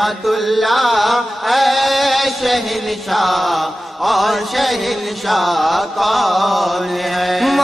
रहमतुल्ला ऐ शहनशाह और शहनशाह कौन है?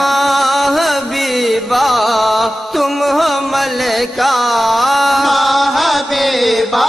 हबीबा तुम हो मलका। हबीबा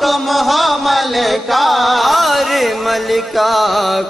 तुम हो मलका। और मलका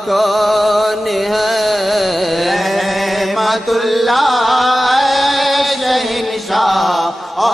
कौन है? रहमतुल्ला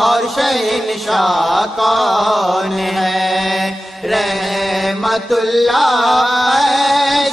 और शहनशाह कौन है? रहमतुल्ला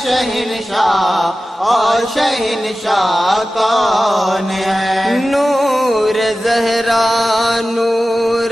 शहनशाह और शहनशाह कौन है? नूर जहरा नूर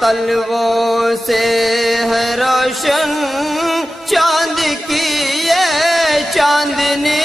तलवों से है रोशन। चाँद की ये चांदनी।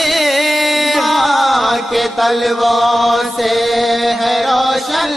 के तलवों से है रोशन।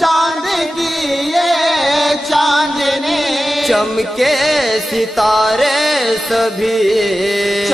चाँद की ये चांदनी। चमके सितारे सभी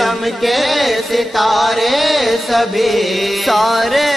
चमके सितारे सभी? सारे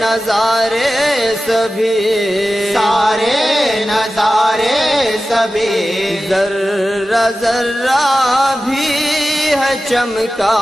नजारे सभी। सारे नजारे सभी। जर्रा जर्रा भी है चमका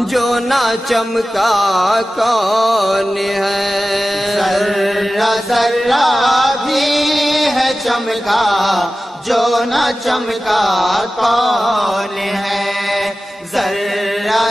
जो ना चमका कौन है? जर्रा जर्रा भी है चमका जो न चमका कौन है? जर्रा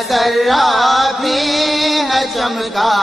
जर्रा भी है चमका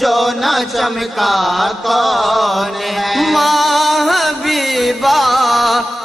जो न चमका कौन है? माँ हबीबा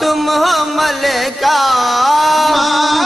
तुम हो मलका।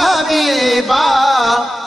हबीबा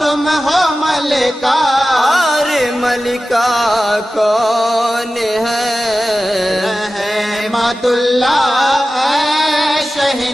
तुम हो मलका। और मलिका कौन है? रहमतुल्ला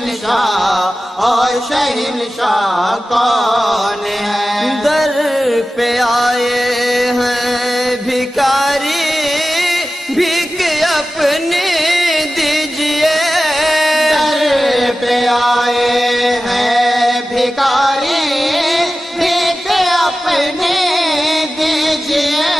शहनशाह और शहनशाह कौन है? दर पे आए हैं भिकारी भीख अपनी दीजिए। दर पे आए हैं भिकारी भीख अपने दीजिए।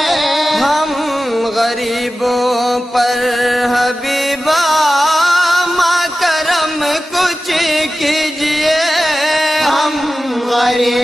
हम गरीबों पर हबीबा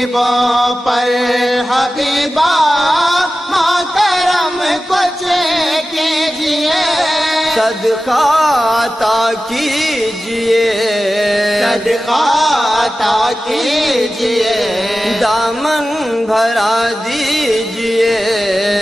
गरीबों पर हबीबा माँ करम कुछ कीजिए। सदकाता कीजिए। सदकाता कीजिए। दामन भरा दीजिए।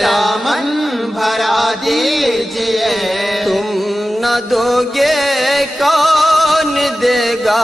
दामन भरा दीजिए। तुम न दोगे कौन देगा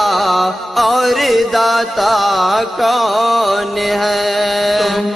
और दाता कौन है? तुम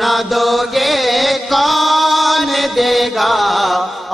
न दोगे कौन देगा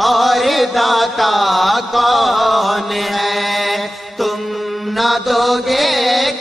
और दाता कौन है? तुम न दोगे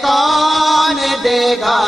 कौन देगा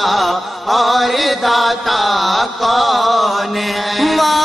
और दाता कौन है?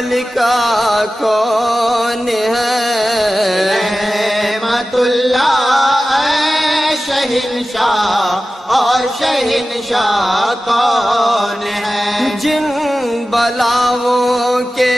मलका कौन है? रहमतुल्ला शहनशाह। और शहनशाह कौन है? जिन बलाओं के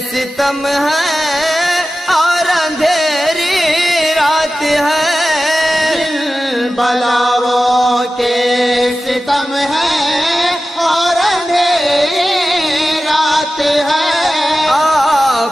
सितम है और अंधेरी रात है। दिल बलावों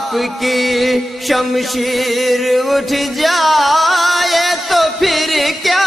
आपकी शमशीर उठ जाए तो फिर क्या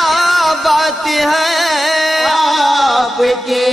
बात है? आपकी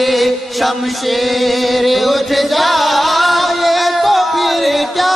शमशीर उठ जाए तो फिर क्या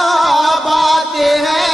बात है?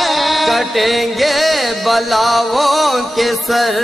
कटेंगे बलाओं के सर।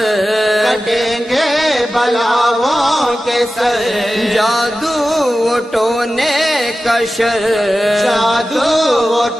कटेंगे बलाओं के सर। जादू टोने कशर। जादू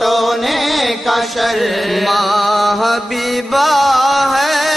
टोने कशर। महबीबा है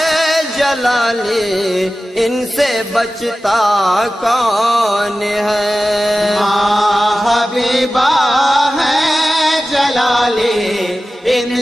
जलाली इनसे बचता कौन है? महबीबा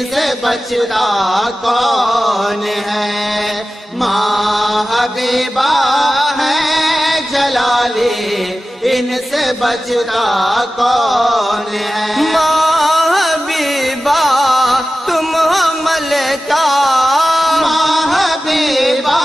बचता कौन है? माँ हबीबा है जलाली इनसे बचता कौन है? हबीबा तुम हो मलका माँ हबीबा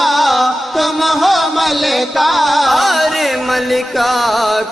तुम हो मलका और मलिका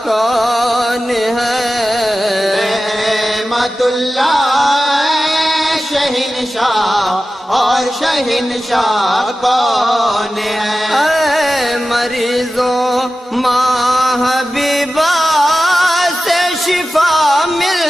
कौन है? रहमतुल्ला शहिनशाह और शहिनशाह कौन है? मरीजों माँ हबीबा से शिफा मिल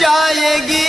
जाएगी।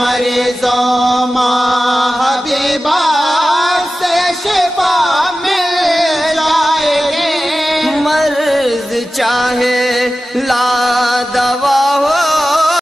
मरीजों माँ हबीबा से शिफा मिल जाएगी। मर्ज चाहे ला